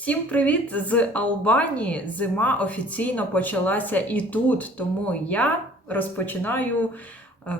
Всім привіт з Албанії. Зима офіційно почалася і тут, тому я розпочинаю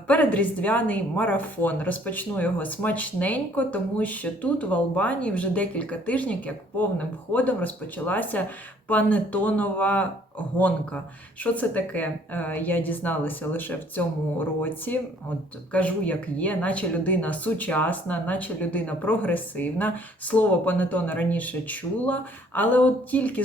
передріздвяний марафон. Розпочну його смачненько, тому що тут в Албанії вже декілька тижнів, як повним ходом розпочалася панетонова гонка. Що це таке? Е, Я дізналася лише в цьому році. От кажу, як є, наче людина сучасна, наче людина прогресивна. Слово панетона раніше чула, але от тільки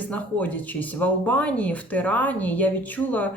знаходячись в Албанії, в Тирані, я відчула е,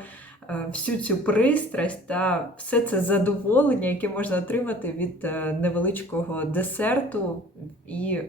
всю цю пристрасть та все це задоволення, яке можна отримати від е, невеличкого десерту. І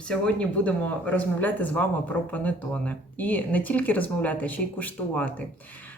сьогодні будемо розмовляти з вами про панетони. І не тільки розмовляти, а ще й куштувати.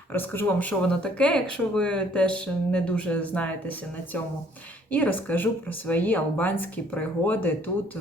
Розкажу вам, що воно таке, якщо ви теж не дуже знаєтеся на цьому. І розкажу про свої албанські пригоди тут е,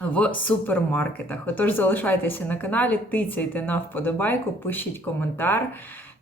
в супермаркетах. Отож, залишайтеся на каналі, тицяйте на вподобайку, пишіть коментар.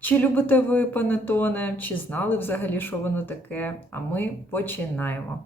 Чи любите ви панетоне, чи знали взагалі, що воно таке? А ми починаємо.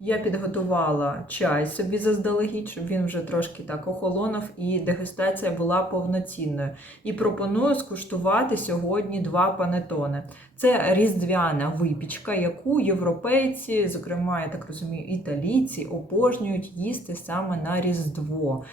Я підготувала чай собі заздалегідь, щоб він вже трошки так охолонув і дегустація була повноцінною. І пропоную скуштувати сьогодні два панетони. Це різдвяна випічка, яку європейці, зокрема, я так розумію, італійці обожнюють їсти саме на Різдво.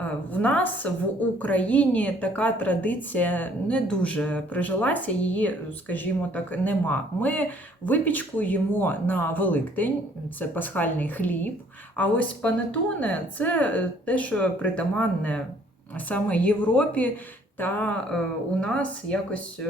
Е, В нас в Україні така традиція не дуже прижилася, її, скажімо так, нема. Ми випічку їмо на Великдень, це пасхальний хліб. А ось панетоне це е, те, що притаманне саме Європі. Та е, у нас якось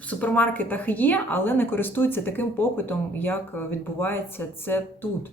в супермаркетах є, але не користуються таким попитом, як відбувається це тут.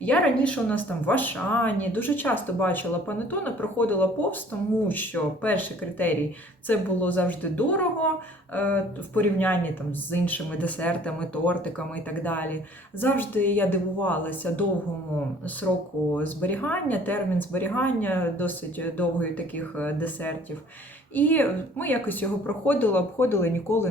Я раніше у нас там в Ашані дуже часто бачила панетони, проходила повз, тому що перший критерій це було завжди дорого е, в порівнянні там з іншими десертами, тортиками і так далі. Завжди я дивувалася довгому сроку зберігання, термін зберігання досить довгий таких е, десертів. І ми якось його проходили, обходили, ніколи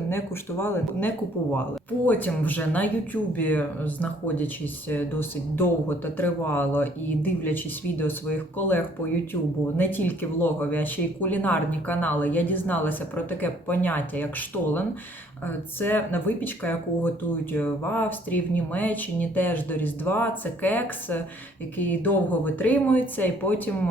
не куштували, не купували. Потім вже на Ютубі, знаходячись досить довго та тривало і дивлячись відео своїх колег по Ютубу, не тільки влогові, а ще й кулінарні канали, я дізналася про таке поняття, як штолен. Е, Це випічка, яку готують в Австрії, в Німеччині, теж до Різдва. Це кекс, який довго витримується і потім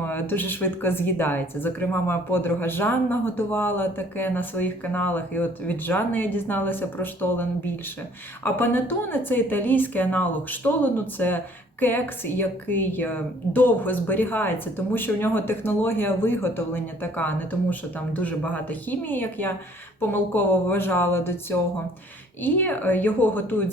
е, дуже швидко з'їдається. Зокрема, моя подруга Жанна готувала таке на своїх каналах, і от від Жанни я дізналася про штолен більше. А панетоне це італійський аналог штолену, це кекс, який е, довго зберігається, тому що в нього технологія виготовлення така, не тому що там дуже багато хімії, як я помилково вважала до цього. І е, його готують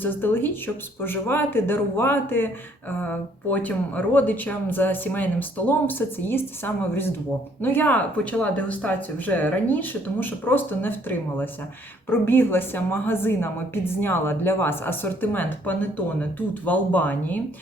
заздалегідь, щоб споживати, дарувати е, потім родичам за сімейним столом все це їсти саме в Різдво. Ну я почала дегустацію вже раніше, тому що просто не втрималася. Пробіглася магазинами, підзняла для вас асортимент панетоне тут в Албанії.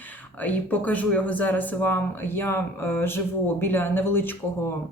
І покажу його зараз вам. Я е, живу біля невеличкого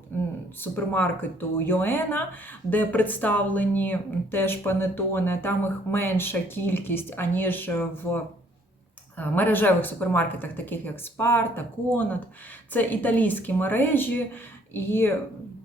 супермаркету Йоена, де представлені теж панетони. Там їх менша кількість, аніж в е, мережевих супермаркетах, таких як Spar та Конат. Це італійські мережі. І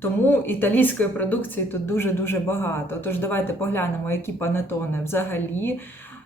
тому італійської продукції тут дуже-дуже багато. Тож давайте поглянемо, які панетони взагалі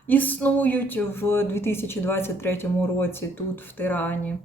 існують в 2023 році тут, в Тирані.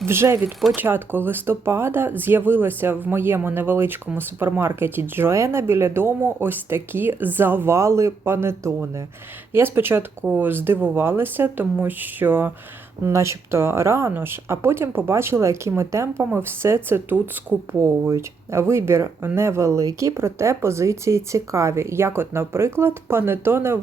Вже від початку листопада з'явилося в моєму невеличкому супермаркеті Джоена біля дому ось такі завали панетони. Я спочатку здивувалася, тому що начебто рано ж, а потім побачила, якими темпами все це тут скуповують. Вибір невеликий, проте позиції цікаві. Як, от, наприклад, панетоне в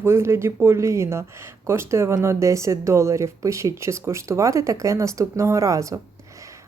вигляді Поліна. Коштує воно 10 доларів. Пишіть, чи скуштувати таке наступного разу.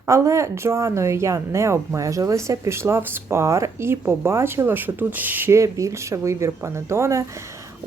Але Джоаною я не обмежилася, пішла в спар і побачила, що тут ще більше вибір панетоне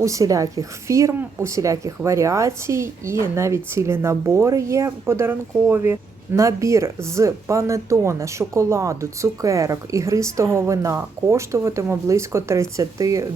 усіляких фірм, усіляких варіацій, і навіть цілі набори є подарункові. Набір з панетоне, шоколаду, цукерок, ігристого вина коштуватиме близько 30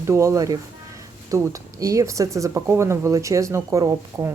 доларів тут. І все це запаковано в величезну коробку.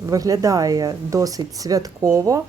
виглядає досить святково.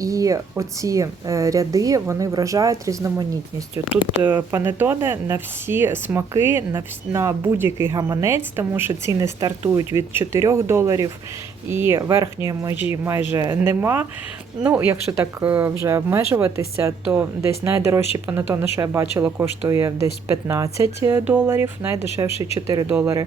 І оці е, ряди вони вражають різноманітністю. Тут е, панетони на всі смаки, на, будь-який гаманець, тому що ціни стартують від 4 доларів і верхньої межі майже нема. Ну, якщо так е, вже обмежуватися, то десь найдорожчі панетони, що я бачила, коштує десь 15 доларів, найдешевший 4 долари.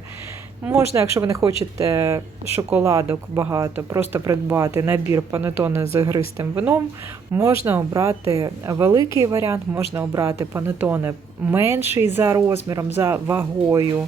Можна, якщо ви не хочете шоколадок багато, просто придбати набір панетони з гристим вином. Можна обрати великий варіант, можна обрати панетони менший за розміром, за вагою.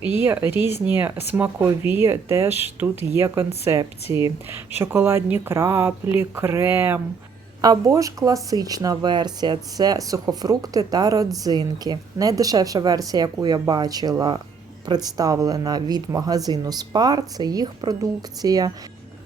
І різні смакові теж тут є концепції: шоколадні краплі, крем. Або ж класична версія це сухофрукти та родзинки. Найдешевша версія, яку я бачила, представлена від магазину Spar, це їх продукція.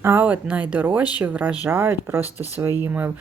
А от найдорожчі вражають просто своїми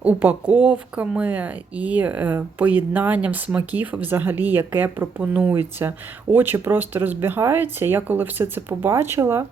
упаковками і е, поєднанням смаків, взагалі, яке пропонується. Очі просто розбігаються. Я коли все це побачила,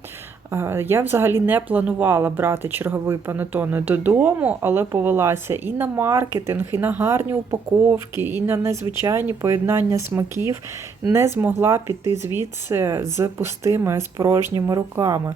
я взагалі не планувала брати черговий панетони додому, але повелася і на маркетинг, і на гарні упаковки, і на незвичайні поєднання смаків. Не змогла піти звідси з пустими, з порожніми руками.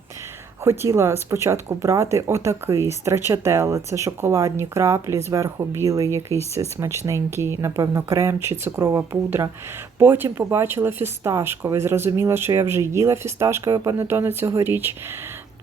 Хотіла спочатку брати отакий страчателе, це шоколадні краплі, зверху білий якийсь смачненький, напевно, крем чи цукрова пудра. Потім побачила фісташковий, зрозуміла, що я вже їла фісташкове панетоне цьогоріч.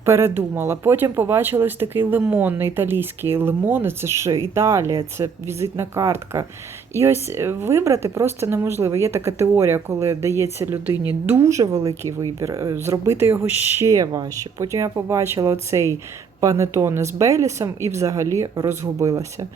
Передумала. Потім побачила ось такий лимонний італійський лимон, це ж Італія, це візитна картка. І ось е, вибрати просто неможливо. Є така теорія, коли дається людині дуже великий вибір, е, зробити його ще важче. Потім я побачила оцей панетон з Белісом і взагалі розгубилася.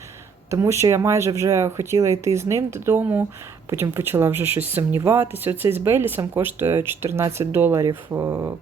Тому що я майже вже хотіла йти з ним додому, потім почала вже щось сумніватися. Оцей з Белісом коштує 14 доларів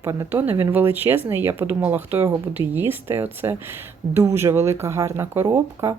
панетони. Він величезний. Я подумала, хто його буде їсти. Оце дуже велика гарна коробка.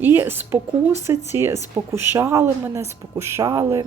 І спокуси ці спокушали мене, спокушали.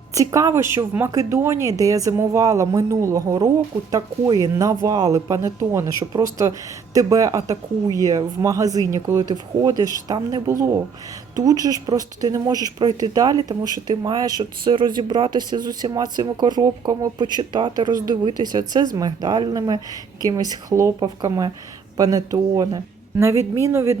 Цікаво, що в Македонії, де я зимувала минулого року, такої навали панетони, що просто тебе атакує в магазині, коли ти входиш, там не було. Тут же ж просто ти не можеш пройти далі, тому що ти маєш оце розібратися з усіма цими коробками, почитати, роздивитися. Це з мигдальними якимись хлопавками, панетони. На відміну від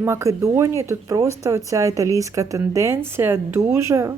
Македонії, тут просто оця італійська тенденція дуже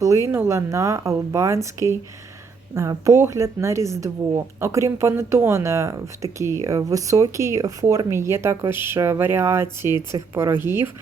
вплинула на албанський е, погляд на Різдво. Окрім панетона в такій е, високій формі, є також е, варіації цих порогів,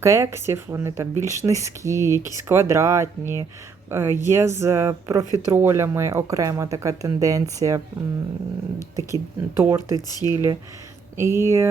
кексів, вони там більш низькі, якісь квадратні. Є з профітролями окрема така тенденція, такі торти цілі. І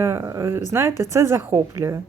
знаєте, це захоплює.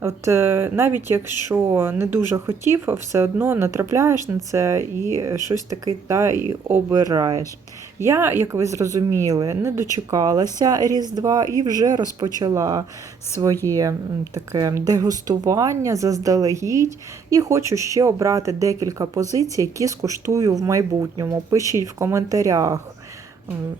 От е, навіть якщо не дуже хотів, все одно натрапляєш на це і щось таке та і обираєш. Я, як ви зрозуміли, не дочекалася Різдва і вже розпочала своє таке дегустування заздалегідь. І хочу ще обрати декілька позицій, які скуштую в майбутньому. Пишіть в коментарях.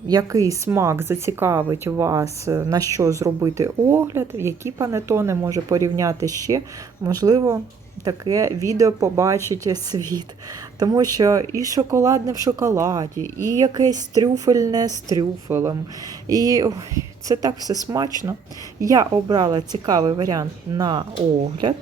Який смак зацікавить вас, е, на що зробити огляд, які панетони може порівняти ще, можливо, таке відео побачить світ. Тому що і шоколадне в шоколаді, і якесь трюфельне з трюфелем. І ой, це так все смачно. Я обрала цікавий варіант на огляд.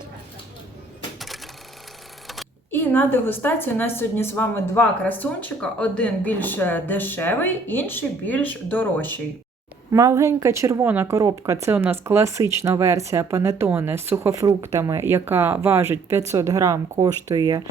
І на дегустацію у нас сьогодні з вами два красунчика: один більш дешевий, інший більш дорожчий. Маленька червона коробка це у нас класична версія панетоне з сухофруктами, яка важить 500 грам, коштує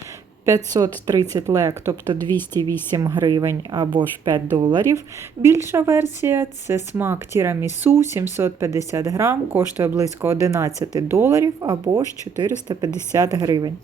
530 лек, тобто 208 гривень або ж 5 доларів. Більша версія це смак тірамісу 750 грам, коштує близько 11 доларів або ж 450 гривень.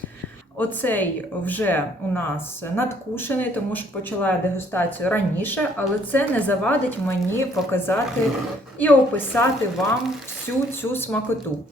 Оцей вже у нас надкушений, тому що почала я дегустацію раніше, але це не завадить мені показати і описати вам всю цю смакоту.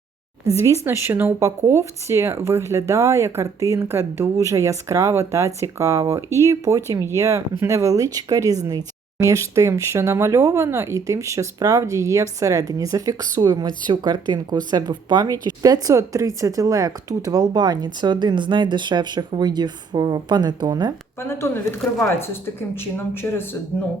Звісно, що на упаковці виглядає картинка дуже яскраво та цікаво, і потім є невеличка різниця. Між тим, що намальовано, і тим, що справді є всередині. Зафіксуємо цю картинку у себе в пам'яті. 530 лек тут в Албані це один з найдешевших видів панетони. панетоне. Панетони відкриваються з таким чином через дно.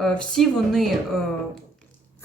Е, Всі вони е,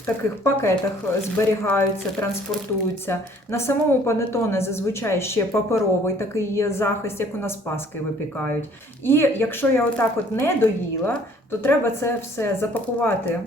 таких пакетах зберігаються, транспортуються. На самому панетоне зазвичай ще паперовий такий є захист, як у нас паски випікають. І якщо я отак от не доїла, то треба це все запакувати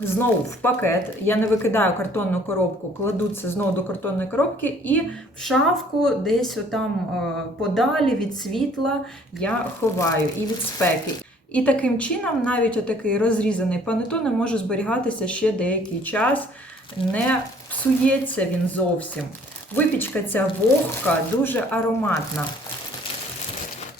знову в пакет. Я не викидаю картонну коробку, кладу це знову до картонної коробки і в шафку, десь отам е, подалі від світла я ховаю і від спеки. І таким чином навіть отакий розрізаний панетоне може зберігатися ще деякий час, не псується він зовсім. Випічка ця вогка дуже ароматна.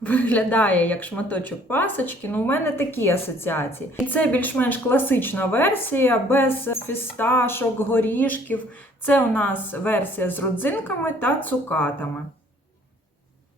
Виглядає як шматочок пасочки, ну у мене такі асоціації. І це більш-менш класична версія, без фісташок, горішків. Це у нас версія з родзинками та цукатами.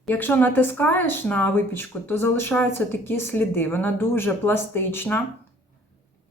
Якщо натискаєш на випічку, то залишаються такі сліди. Вона дуже пластична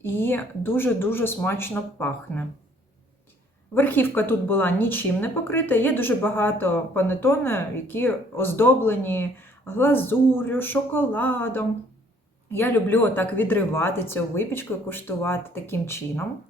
і дуже-дуже смачно пахне. Верхівка тут була нічим не покрита. Є дуже багато панетони, які оздоблені глазур'ю, шоколадом. Я люблю отак відривати цю випічку і куштувати таким чином.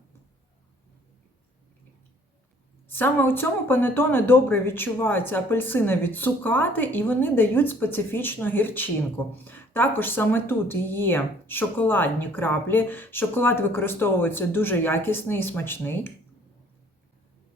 Саме у цьому панетоне добре відчуваються апельсинові цукати, і вони дають специфічну гірчинку. Також саме тут є шоколадні краплі. Шоколад використовується дуже якісний і смачний.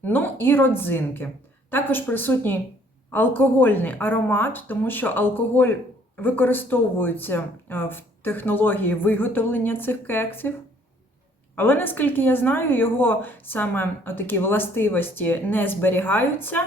Ну і родзинки. Також присутній алкогольний аромат, тому що алкоголь використовується е, в технології виготовлення цих кексів. Але наскільки я знаю, його саме такі властивості не зберігаються,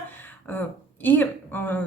е, і е,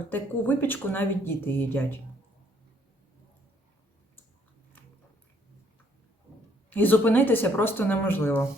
таку випічку навіть діти їдять. І зупинитися просто неможливо.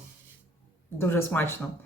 Дуже смачно.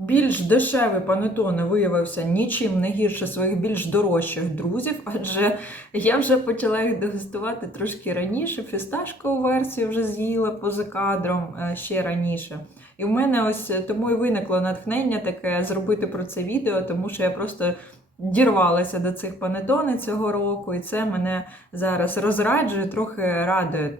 Більш дешевий панетоне виявився нічим не гірше своїх більш дорожчих друзів, адже я вже почала їх дегустувати трошки раніше. Фісташкову версію вже з'їла поза кадром е, ще раніше. І в мене ось тому і виникло натхнення таке зробити про це відео, тому що я просто дірвалася до цих панетони цього року, і це мене зараз розраджує, трохи радує.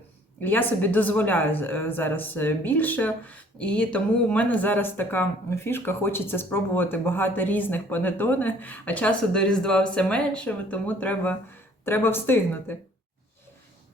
Я собі дозволяю е, зараз е, більше, і тому у мене зараз така фішка, хочеться спробувати багато різних панетони, а часу до Різдва все менше, тому треба, треба встигнути.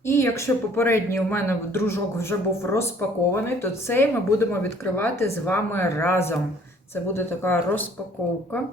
І якщо попередній у мене дружок вже був розпакований, то цей ми будемо відкривати з вами разом. Це буде така розпаковка.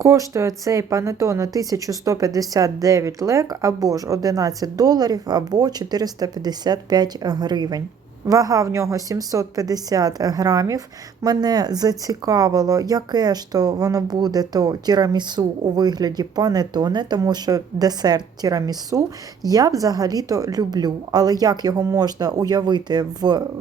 Коштує цей панетон 1159 лек, або ж 11 доларів, або 455 гривень. Вага в нього 750 грамів. Мене зацікавило, яке ж то воно буде то тірамісу у вигляді панетоне, тому що десерт тірамісу я взагалі-то люблю. Але як його можна уявити в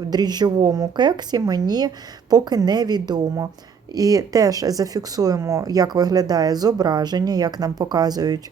дріжджовому кексі, мені поки невідомо. І теж зафіксуємо, як виглядає зображення, як нам показують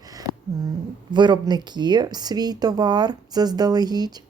виробники свій товар заздалегідь.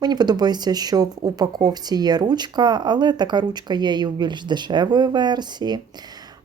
Мені подобається, що в упаковці є ручка, але така ручка є і в більш дешевої версії.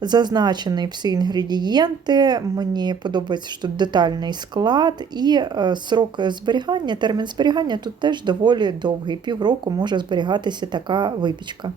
Зазначені всі інгредієнти. Мені подобається, що тут детальний склад, і е, срок зберігання, термін зберігання тут теж доволі довгий. Півроку може зберігатися така випічка.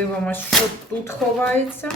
Подивимось, що тут ховається.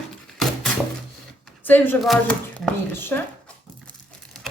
Цей вже важить більше.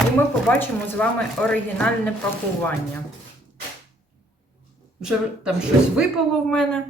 І ми побачимо з вами оригінальне пакування. Вже там щось випало в мене.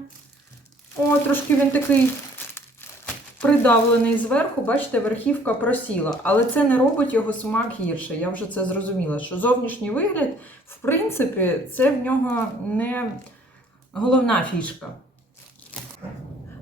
О, трошки він такий придавлений зверху, бачите, верхівка просіла. Але це не робить його смак гірше. Я вже це зрозуміла, що зовнішній вигляд, в принципі, це в нього не головна фішка.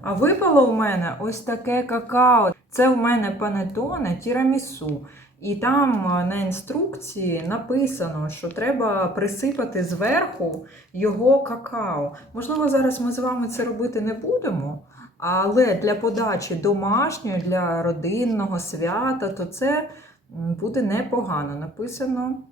А випало в мене ось таке какао. Це в мене панетоне тірамісу. І там на інструкції написано, що треба присипати зверху його какао. Можливо, зараз ми з вами це робити не будемо, але для подачі домашньої, для родинного свята, то це буде непогано. Написано е,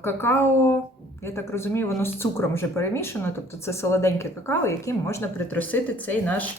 какао, я так розумію, воно з цукром вже перемішано, тобто це солоденьке какао, яким можна притрусити цей наш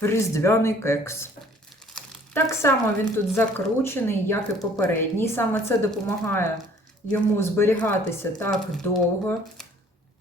різдвяний кекс. Так само він тут закручений, як і попередній. Саме це допомагає йому зберігатися так довго,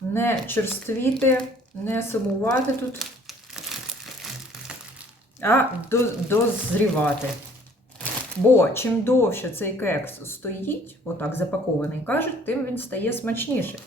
не черствіти, не сумувати тут, а доз- дозрівати. Бо чим довше цей кекс стоїть, отак запакований, кажуть, тим він стає смачніший.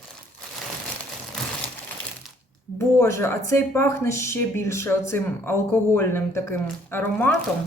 Боже, а цей пахне ще більше оцим алкогольним таким ароматом,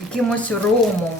якимось ромом,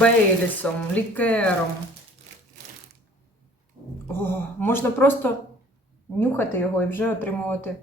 бейлісом, лікером. О, можна просто нюхати його і вже отримувати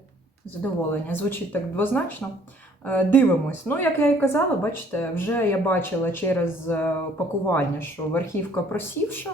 задоволення. Звучить так двозначно. Е, Дивимось. Ну, як я і казала, бачите, вже я бачила через е, пакування, що верхівка просівша.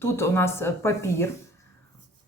Тут у нас е, папір.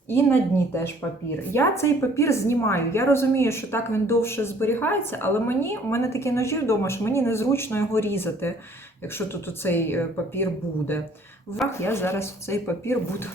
І на дні теж папір. Я цей папір знімаю. Я розумію, що так він довше зберігається, але мені, у мене такі ножі вдома, що мені незручно його різати, якщо тут оцей е, папір буде. Вах, я зараз цей папір буду,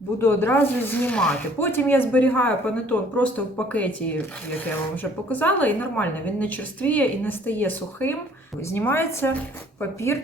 буду одразу знімати. Потім я зберігаю панетон просто в пакеті, як я вам вже показала, і нормально, він не черствіє і не стає сухим. Знімається папір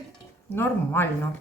нормально.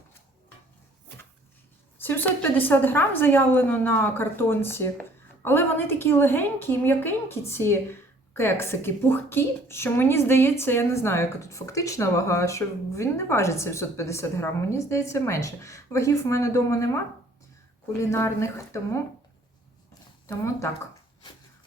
750 грам заявлено на картонці, але вони такі легенькі і м'якенькі, ці кексики, пухкі, що мені здається, я не знаю, яка тут фактична вага, що він не важить 750 грам, мені здається менше. Вагів в мене вдома нема кулінарних, тому, тому так.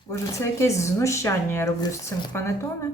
Боже, це якесь знущання я роблю з цим панетоне.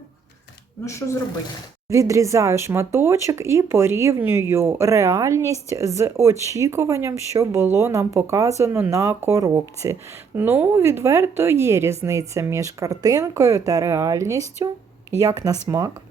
Ну, що зробити? Відрізаю шматочок і порівнюю реальність з очікуванням, що було нам показано на коробці. Ну, відверто є різниця між картинкою та реальністю, як на смак.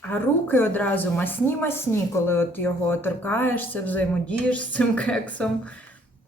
А руки одразу масні-масні, коли от його торкаєшся, взаємодієш з цим кексом.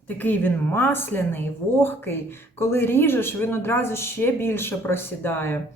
Такий він масляний, вогкий. Коли ріжеш, він одразу ще більше просідає.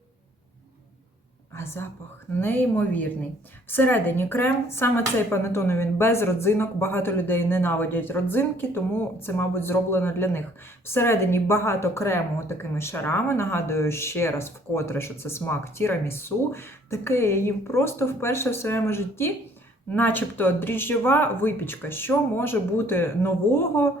А запах неймовірний. Всередині крем, саме цей панетон він без родзинок. Багато людей ненавидять родзинки, тому це, мабуть, зроблено для них. Всередині багато крему такими шарами. Нагадую ще раз вкотре, що це смак тірамісу. Таке я їм просто вперше в своєму житті, начебто дріжджова випічка. Що може бути нового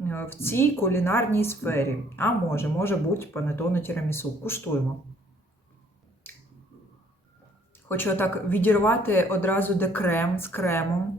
е, в цій кулінарній сфері? А може, може бути панетоне тірамісу. Куштуємо. Хочу отак відірвати одразу де крем з кремом.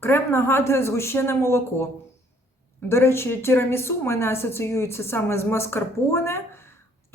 Крем нагадує згущене молоко. До речі, тірамісу в мене асоціюється саме з маскарпоне.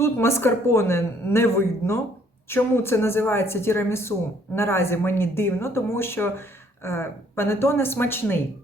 Тут маскарпоне не видно. Чому це називається тірамісу? Наразі мені дивно, тому що е, панетоне смачний.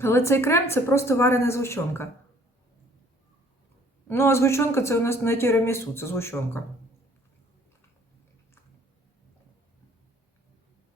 Але цей крем це просто варена згущенка. Ну, а згущенка це у нас не тірамісу, це згущенка.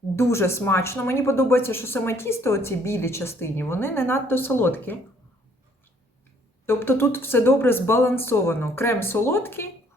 Дуже смачно. Мені подобається, що саме тісто, оці білі частині, вони не надто солодкі. Тобто тут все добре збалансовано. Крем солодкий,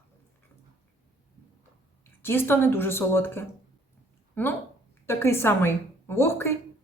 тісто не дуже солодке. Ну, такий самий вогкий.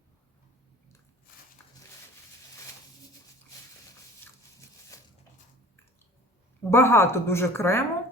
Багато дуже крему.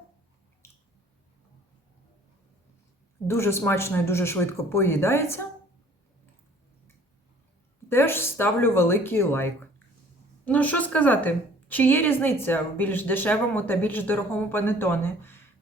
Дуже смачно і дуже швидко поїдається. Теж ставлю великий лайк. Ну, що сказати, чи є різниця в більш дешевому та більш дорогому панетоні?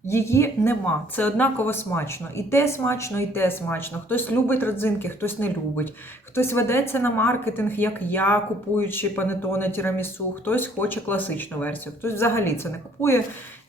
Її нема. Це однаково смачно. І те смачно, і те смачно. Хтось любить родзинки, хтось не любить. Хтось ведеться на маркетинг, як я, купуючи панетоне тірамісу, хтось хоче класичну версію, хтось взагалі це не купує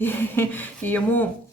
і йому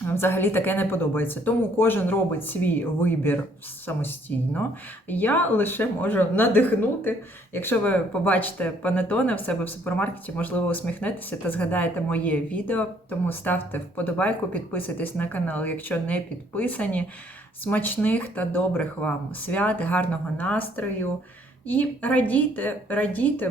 Взагалі таке не подобається. Тому кожен робить свій вибір самостійно. Я лише можу надихнути. Якщо ви побачите панетони в себе в супермаркеті, можливо, усміхнетеся та згадаєте моє відео. Тому ставте вподобайку, підписуйтесь на канал, якщо не підписані. Смачних та добрих вам свят, гарного настрою. І радійте, радійте,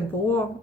бо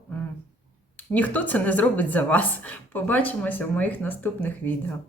ніхто це не зробить за вас. Побачимося в моїх наступних відео.